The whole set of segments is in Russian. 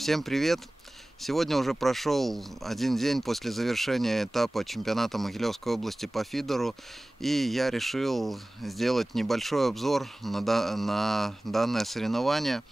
Всем привет! Сегодня уже прошел один день после завершения этапа чемпионата Могилевской области по фидеру, и я решил сделать небольшой обзор на, да, на данное соревнование.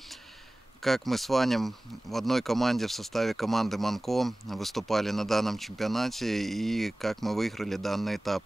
Как мы с Ванем в одной команде в составе команды Манко выступали на данном чемпионате и как мы выиграли данный этап.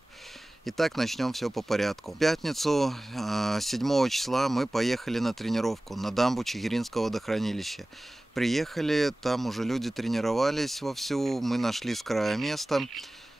Итак, начнем все по порядку. В пятницу 7 числа мы поехали на тренировку на дамбу Чигиринского водохранилища. Приехали, там уже люди тренировались вовсю, мы нашли с края место,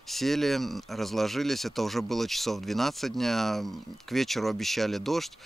сели, разложились, это уже было часов 12 дня, к вечеру обещали дождь.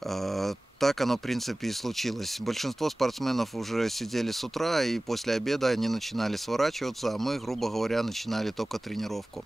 А, так оно, в принципе, и случилось. Большинство спортсменов уже сидели с утра, и после обеда они начинали сворачиваться, а мы, грубо говоря, начинали только тренировку.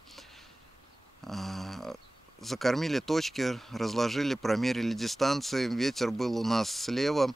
А, закормили точки, разложили, промерили дистанции. Ветер был у нас слева,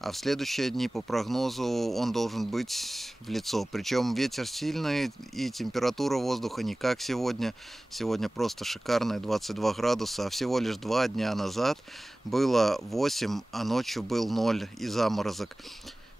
а в следующие дни по прогнозу он должен быть в лицо. Причем ветер сильный и температура воздуха не как сегодня. Сегодня просто шикарная 22 градуса, а всего лишь два дня назад было 8, а ночью был 0 и заморозок.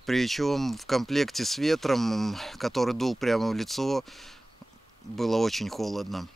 Причем в комплекте с ветром, который дул прямо в лицо, было очень холодно.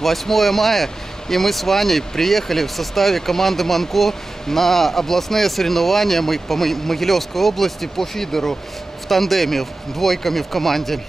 8 мая, и мы с Ваней приехали в составе команды Манко на областные соревнования по Могилевской области по фидеру в тандеме, двойками в команде.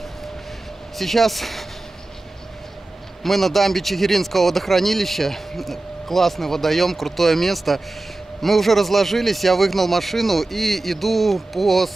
Сейчас мы на дамбе Чигиринского водохранилища. Классный водоем, крутое место. Мы уже разложились, я выгнал машину и иду по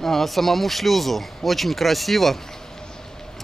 а, самому шлюзу. Очень красиво,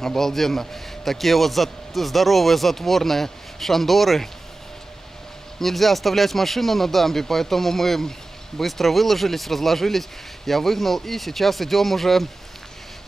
обалденно. Такие вот здоровые затворные шандоры нельзя оставлять машину на дамбе, поэтому мы быстро выложились, разложились. Я выгнал и сейчас идем уже,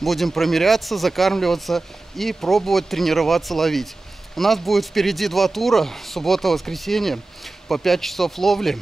будем промеряться, закармливаться и пробовать тренироваться ловить. У нас будет впереди два тура, суббота-воскресенье, по 5 часов ловли.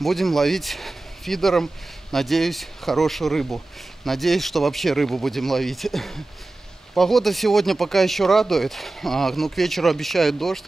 Будем ловить фидером, надеюсь, хорошую рыбу. Надеюсь, что вообще рыбу будем ловить. Погода сегодня пока еще радует, а, ну к вечеру обещают дождь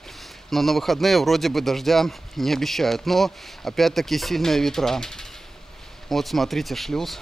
но на выходные вроде бы дождя не обещают. Но опять-таки сильные ветра. Вот смотрите шлюз.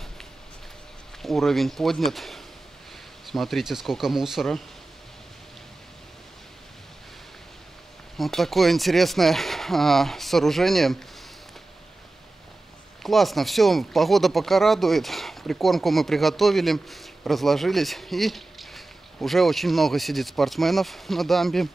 Уровень поднят. Смотрите, сколько мусора. Вот такое интересное а, сооружение. Классно, все, погода пока радует. Прикормку мы приготовили, разложились. И уже очень много сидит спортсменов на дамбе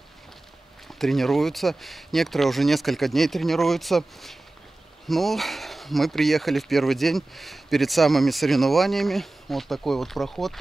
тренируются. Некоторые уже несколько дней тренируются. Ну, мы приехали в первый день перед самыми соревнованиями. Вот такой вот проход.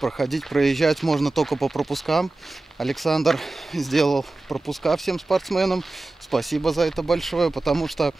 Проходить, проезжать можно только по пропускам. Александр сделал пропуска всем спортсменам. Спасибо за это большое, потому что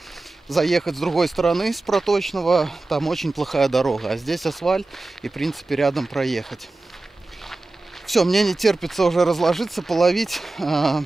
заехать с другой стороны, с проточного, там очень плохая дорога. А здесь асфальт и, в принципе, рядом проехать. Все, мне не терпится уже разложиться, половить. А,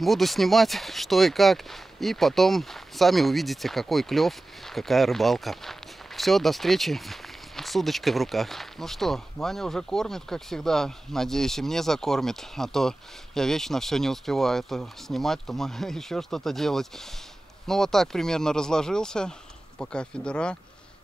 буду снимать что и как. И потом сами увидите, какой клев, какая рыбалка. Все, до встречи с удочкой в руках. Ну что, Ваня уже кормит, как всегда. Надеюсь, и мне закормит. А то я вечно все не успеваю то снимать, то еще что-то делать. Ну вот так примерно разложился. Пока фидера.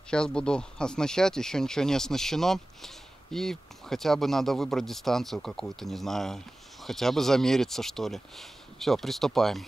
Сейчас буду оснащать. Еще ничего не оснащено. И хотя бы надо выбрать дистанцию какую-то, не знаю. Хотя бы замериться, что ли. Все, приступаем.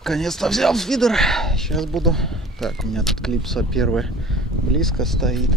Наконец-то взял фидер. Сейчас буду... Так, у меня тут клипса первая близко стоит.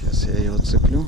Сейчас я ее цеплю.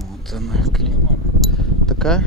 Вот она. Такая?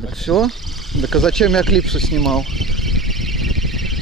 Так все. Так а зачем я клипсу снимал?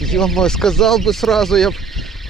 ё сказал бы сразу, я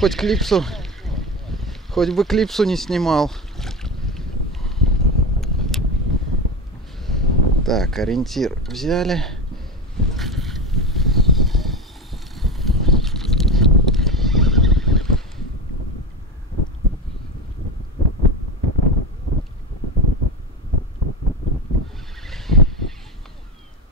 хоть клипсу, хоть бы клипсу не снимал. Так, ориентир взяли.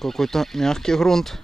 какой-то мягкий грунт.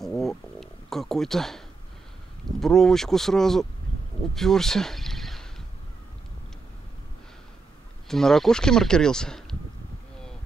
О, какой-то бровочку сразу уперся. Ты на ракушке маркерился?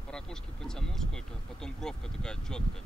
По ракушке потянул сколько, потом бровка такая четкая.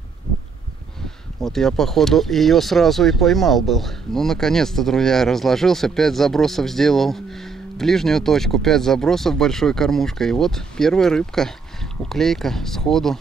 Вот я, походу, ее сразу и поймал был. Ну, наконец-то, друзья, разложился. 5 забросов сделал. Ближнюю точку 5 забросов большой кормушкой. И вот первая рыбка, уклейка, сходу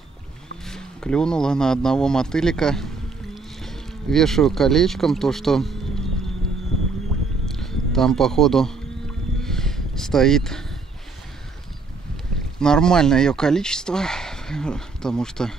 клюнула на одного мотылика. Вешаю колечком то, что там, походу, стоит нормальное ее количество. Потому что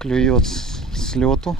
клюет с лету.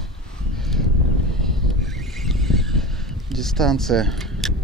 Дистанция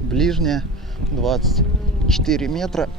ближняя 24 метра.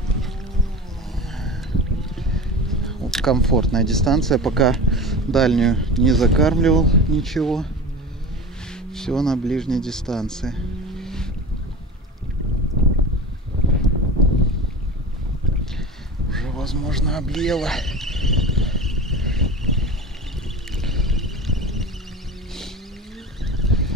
Комфортная дистанция, пока дальнюю не закармливал ничего. Все на ближней дистанции. Уже возможно облела.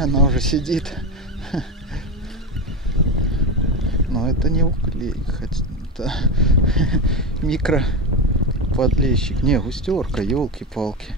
она уже сидит. Но это не уклей, хотя это микро подлещик. Не, густерка, елки-палки.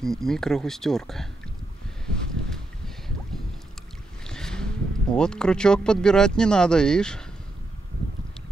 Микро густерка. Вот крючок подбирать не надо, видишь?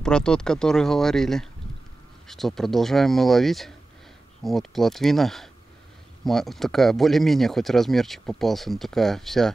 Про тот, который говорили. Что, продолжаем мы ловить. Вот плотвина такая более-менее хоть размерчик попался, но такая вся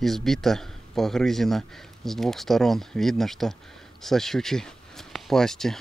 избита, погрызена с двух сторон. Видно, что со щучьей пасти.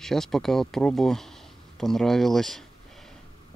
Сейчас пока вот пробую, понравилось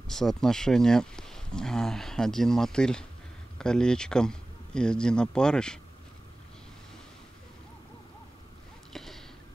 соотношение а, один мотыль колечком и один опарыш.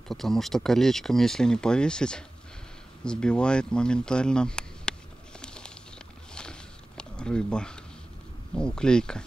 Потому что колечком, если не повесить, сбивает моментально рыба. Ну, уклейка.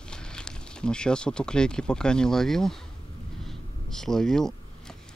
Но сейчас вот уклейки пока не ловил. Словил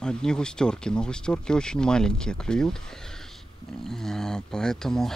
одни густерки. Но густерки очень маленькие клюют. А, поэтому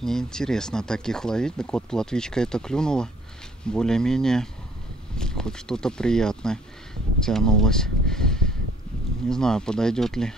неинтересно таких ловить. Так вот, плотвичка это клюнула. Более-менее хоть что-то приятное тянулось. Не знаю, подойдет ли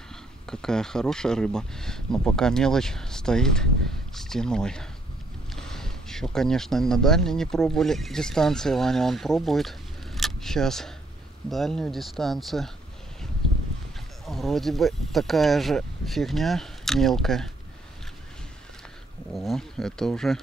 какая хорошая рыба. Но пока мелочь стоит стеной. Еще, конечно, на дальней не пробовали дистанции. Ваня он пробует сейчас дальнюю дистанцию. Вроде бы такая же фигня мелкая. О, это уже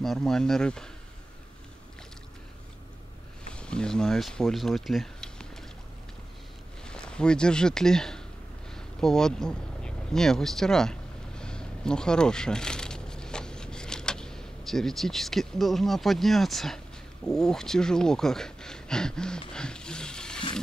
нормальный рыб. Не знаю, использовать ли. Выдержит ли повод... Не, густера. Ну, хорошая теоретически должна подняться. Ух, тяжело как.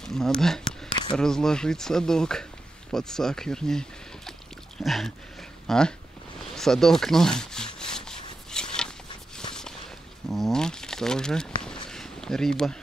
Надо разложить садок. Подсак, вернее. А? Садок, ну. О, тоже риба.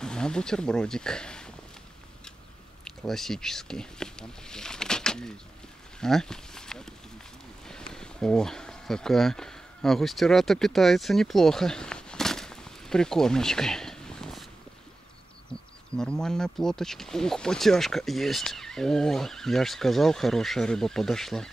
На бутербродик. Классический. А? О, такая агустирата питается неплохо. Прикормочкой. Нормальная плоточка. Ух, потяжка есть. О, я же сказал, хорошая рыба подошла.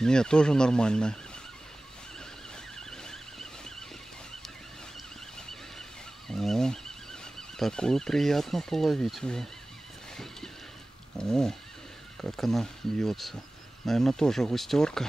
Не, тоже нормальная. О, такую приятно половить уже. О, как она бьется. Наверное, тоже густерка.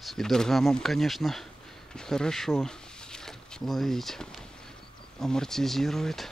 С видергамом, конечно, хорошо ловить. Амортизирует.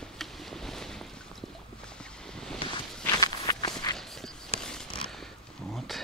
Вот.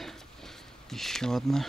Еще одна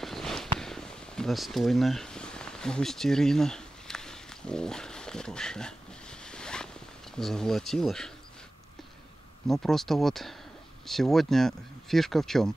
достойная густерина. О, хорошая заглотила ж. Ну просто вот сегодня фишка в чем?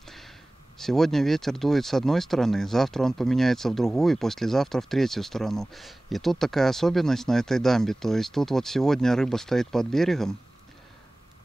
Сегодня ветер дует с одной стороны, завтра он поменяется в другую, и послезавтра в третью сторону. И тут такая особенность на этой дамбе. То есть тут вот сегодня рыба стоит под берегом,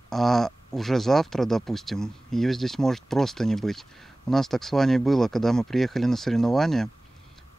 а уже завтра, допустим, ее здесь может просто не быть. У нас так с Ваней было, когда мы приехали на соревнования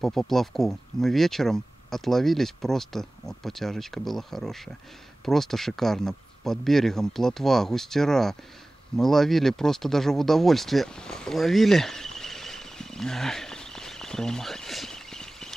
по поплавку. Мы вечером отловились просто, вот потяжечка была хорошая, просто шикарно. Под берегом плотва, густера. Мы ловили просто даже в удовольствие. Ловили. Промах.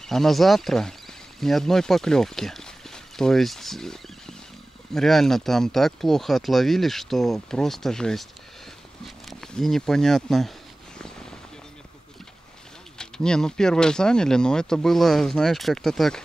А на завтра ни одной поклевки. То есть реально там так плохо отловились, что просто жесть. И непонятно. Не, ну первое заняли, но это было, знаешь, как-то так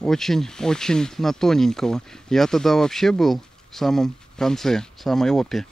очень-очень на тоненького. Я тогда вообще был в самом конце, в самой опе.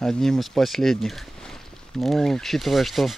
Одним из последних. Ну, учитывая, что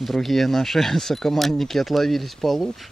другие наши сокомандники отловились получше.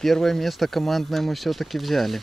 Первое место командное мы все-таки взяли.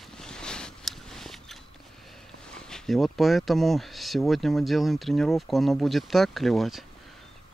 И вот поэтому сегодня мы делаем тренировку, она будет так клевать,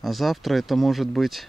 а завтра это может быть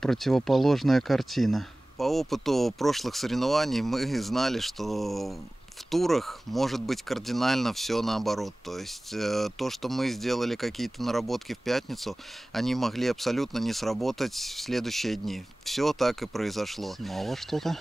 противоположная картина. По опыту прошлых соревнований мы знали, что в турах может быть кардинально все наоборот. То есть э, то, что мы сделали какие-то наработки в пятницу, они могли абсолютно не сработать в следующие дни. Все так и произошло. Снова что-то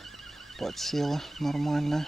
подсело нормально.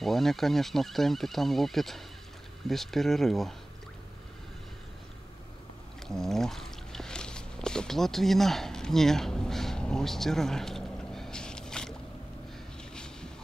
Ваня, конечно, в темпе там лупит без перерыва. О, это плотвина. Не, густера.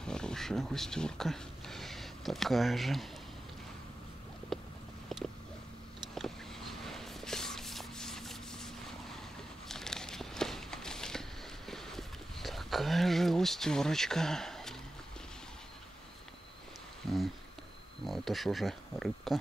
Хорошая густерка. Такая же. Такая же густерочка. Ну это ж уже рыбка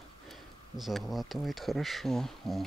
заглатывает хорошо. О.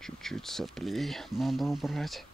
Чуть-чуть соплей надо убрать.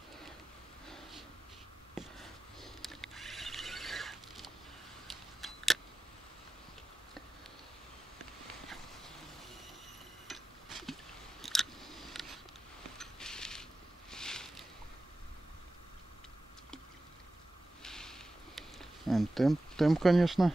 Темп, конечно,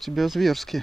тебя зверский.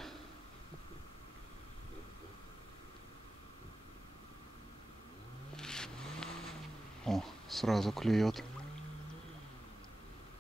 О, сразу клюет.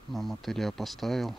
На мотыля поставил.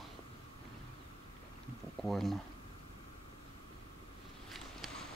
Буквально.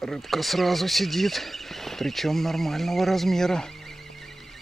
Рыбка сразу сидит. Причем нормального размера.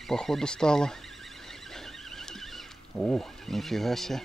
Походу стало. О, нифига себе.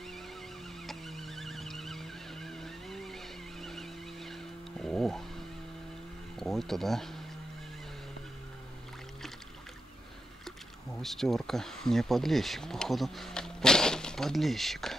О, ой, тогда густерка. Не подлещик, походу. Подлещик.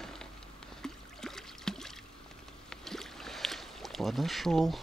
Подошел.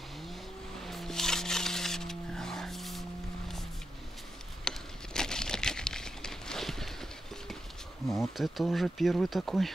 Вот это уже первый такой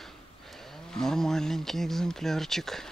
нормальненький экземплярчик.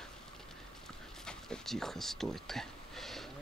Тихо, стой ты.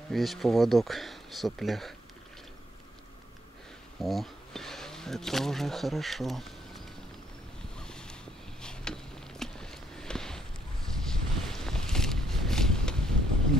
Весь поводок в соплях. О, это уже хорошо.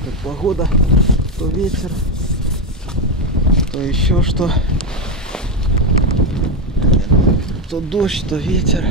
Так погода, то ветер, то еще что. То дождь, то ветер.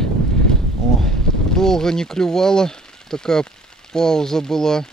О, долго не клювало, такая пауза была.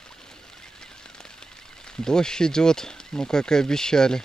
Дождь идет, ну как и обещали.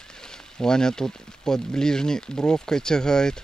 Ваня тут под ближней бровкой тягает.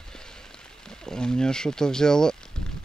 У меня что-то взяло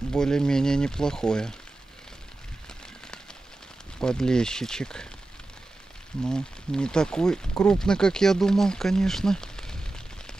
более-менее неплохое. Подлещичек. Ну, не такой крупный, как я думал, конечно.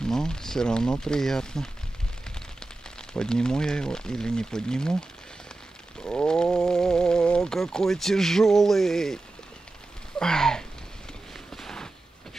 Но все равно приятно. Подниму я его или не подниму. О, какой тяжелый! Ай.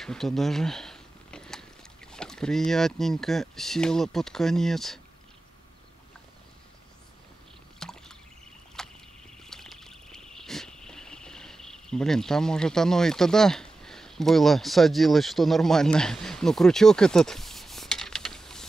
Что-то даже приятненько села под конец. Блин, там может оно и тогда было, садилось, что нормально. Ну, крючок этот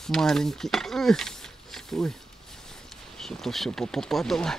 маленький. Эх, стой. Что-то все попадало.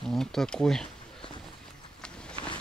Вот такой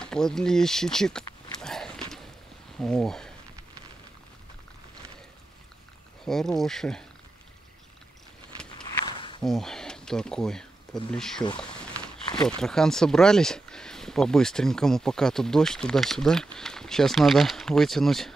подлещичек. О, хороший. О, такой подлещок. Что, трохан собрались по-быстренькому, пока тут дождь туда-сюда. Сейчас надо вытянуть,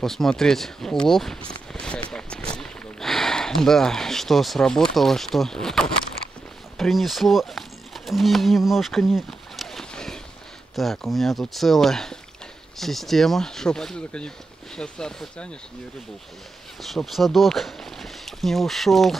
посмотреть улов. Да, что сработало, что принесло не, немножко не... Так, у меня тут целая система, чтоб, Смотри, рыбу упадет. чтоб садок не ушел.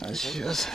А сейчас.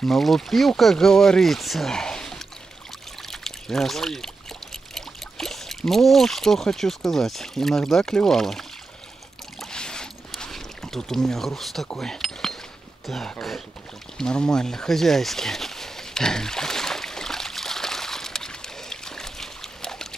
Налупил, как говорится. Сейчас. Ну, что хочу сказать. Иногда клевало. Тут у меня груз такой. Так, нормально, хозяйский.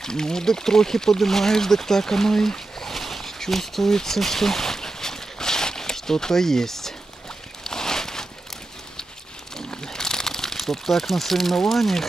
Ну, так трохи поднимаешь, так так оно и чувствуется, что что-то есть. Чтоб так на соревнованиях.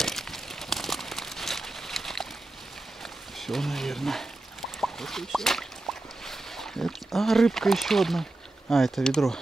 Все, наверное. Это- А, рыбка еще одна. А, это ведро.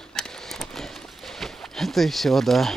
Это и все, да.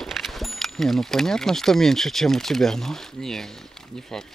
Не, ну понятно, что меньше, чем у тебя, но. Не, не факт.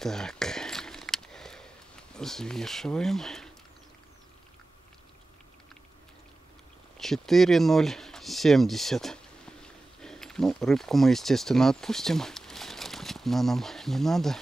Так. Взвешиваем. 4,070. Ну, рыбку мы, естественно, отпустим. Она нам не надо.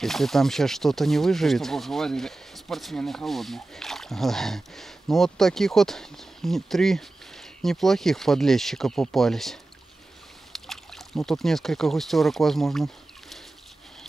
Если там сейчас что-то не выживет. Чтобы говорили, спортсмены холодные. Ага. Ну вот таких вот не- три неплохих подлещика попались. Ну тут несколько густерок, возможно,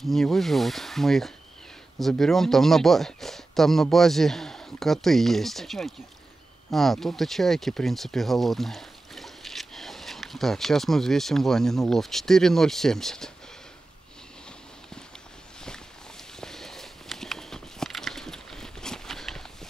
не выживут. Мы их заберем. Там на, ба- там на базе коты есть. чайки. А, тут и чайки, в принципе, голодные. Так, сейчас мы взвесим Ванин улов. 4,070.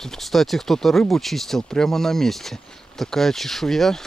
Тут, кстати, кто-то рыбу чистил прямо на месте. Такая чешуя.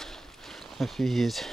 Офигеть.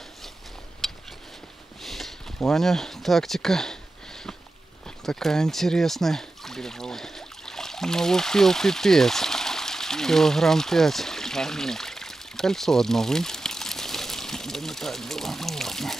Ваня, тактика такая интересная. Береговой. Налупил пипец. Килограмм пять. А, нет. Кольцо одно вынь. Да не так было, ну ладно.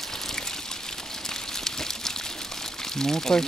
Ну так,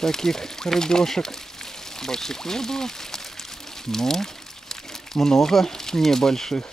таких рыбешек, Больших не было. ну, много небольших.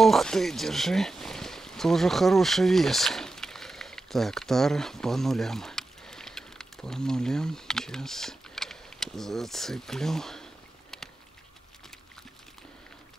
Ох ты, держи. Тоже хороший вес. Так, тара по нулям. По нулям. Сейчас зацеплю.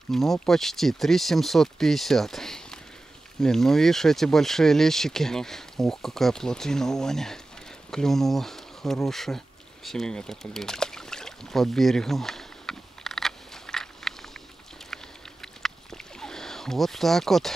Ну, почти. 3750. Блин, ну видишь, эти большие лещики. Ну, Ух, какая плотвина у Вани. Клюнула хорошая в 7 метрах от берега. под берегом. Вот так вот.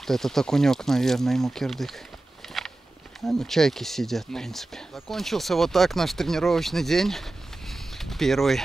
Вот этот окунек, наверное, ему кирдык. А, ну, чайки сидят, в Ну. принципе. Закончился вот так наш тренировочный день. Первый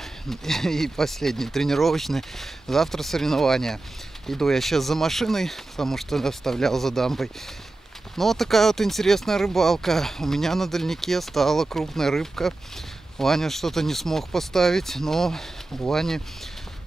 и последний тренировочный. Завтра соревнования. Иду я сейчас за машиной, потому что оставлял за дамбой. Ну, вот такая вот интересная рыбалка. У меня на дальнике стала крупная рыбка. Ваня что-то не смог поставить, но у Вани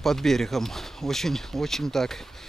под берегом очень-очень так в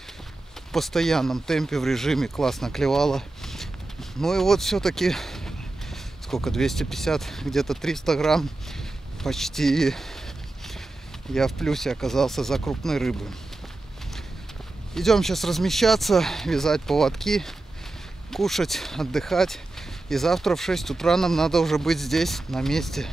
постоянном темпе, в режиме классно клевала. Ну и вот все-таки сколько, 250, где-то 300 грамм почти я в плюсе оказался за крупной рыбы. Идем сейчас размещаться, вязать поводки, кушать, отдыхать. И завтра в 6 утра нам надо уже быть здесь, на месте,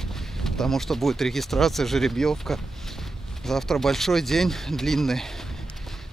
потому что будет регистрация, жеребьевка. Завтра большой день, длинный.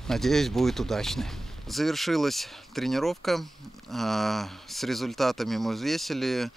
Надеюсь, будет удачный. Завершилась тренировка. А, С результатами мы взвесили.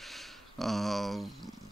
А,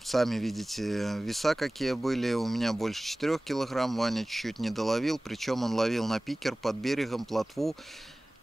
Сами видите, веса какие были. У меня больше 4 килограмм. Ваня чуть-чуть не доловил. Причем он ловил на пикер под берегом, плотву.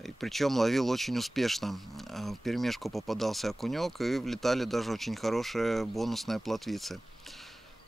И Причем ловил очень успешно. А, В перемешку попадался окунек и влетали даже очень хорошие бонусные плотвицы.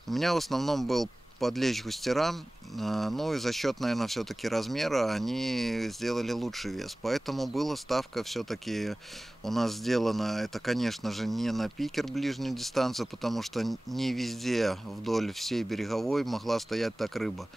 У меня в основном был подлещ густера, А, Ну и за счет, наверное, все-таки размера они сделали лучший вес. Поэтому была ставка все-таки у нас сделана, это, конечно же, не на пикер ближнюю дистанцию, потому что не везде вдоль всей береговой могла стоять так рыба.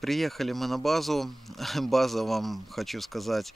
Приехали мы на базу. База, вам хочу сказать,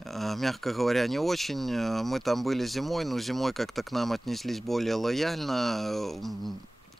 а, мягко говоря, не очень. Мы там были зимой, но зимой как-то к нам отнеслись более лояльно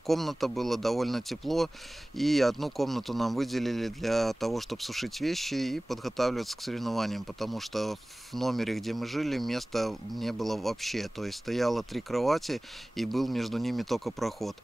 комната было довольно тепло, и одну комнату нам выделили для того, чтобы сушить вещи и подготавливаться к соревнованиям, потому что в номере, где мы жили, места не было вообще, то есть стояло три кровати и был между ними только проход.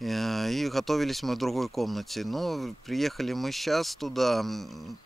Э, и готовились мы в другой комнате. Но приехали мы сейчас туда.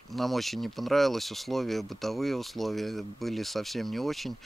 Нам очень не понравилось условия, бытовые условия были совсем не очень.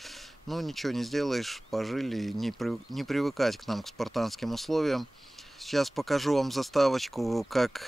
Ну, ничего не сделаешь, пожили, не, при, не привыкать к нам, к спартанским условиям. Сейчас покажу вам заставочку, как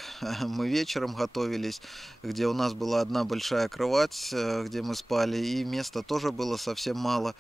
мы вечером готовились, где у нас была одна большая кровать, э, где мы спали, и места тоже было совсем мало.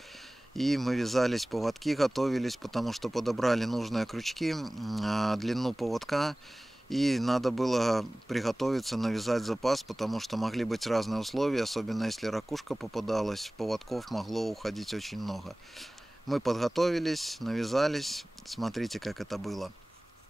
И мы вязались, поводки готовились, потому что подобрали нужные крючки, а, длину поводка и надо было приготовиться навязать запас, потому что могли быть разные условия, особенно если ракушка попадалась, поводков могло уходить очень много. Мы подготовились, навязались, смотрите, как это было.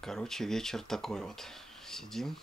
Короче, вечер такой вот. Сидим,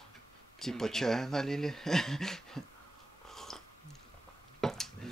типа чая налили.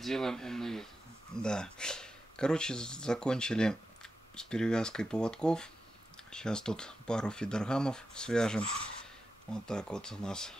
Делаем умный вид. Да. Короче, закончили с перевязкой поводков. Сейчас тут пару фидергамов свяжем. Вот так вот у нас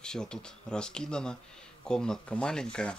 все тут раскидано. Комнатка маленькая.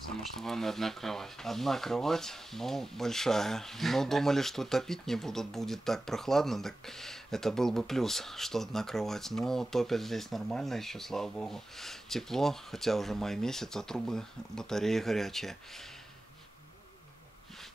Потому что в ванной одна кровать. Одна кровать, но большая. Но думали, что топить не будут, будет так прохладно. Так это был бы плюс, что одна кровать. Но топят здесь нормально еще, слава богу. Тепло, хотя уже май месяц, а трубы батареи горячие.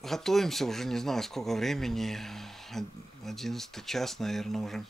Готовимся уже, не знаю, сколько времени. 11 час, наверное, уже.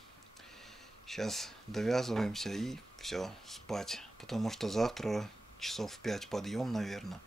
Сейчас довязываемся и все, спать. Потому что завтра часов в 5 подъем, наверное.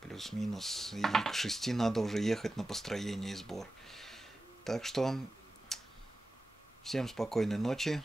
Плюс-минус. И к 6 надо уже ехать на построение и сбор. Так что всем спокойной ночи.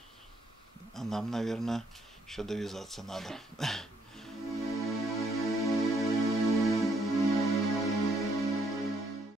А нам, наверное, еще довязаться надо.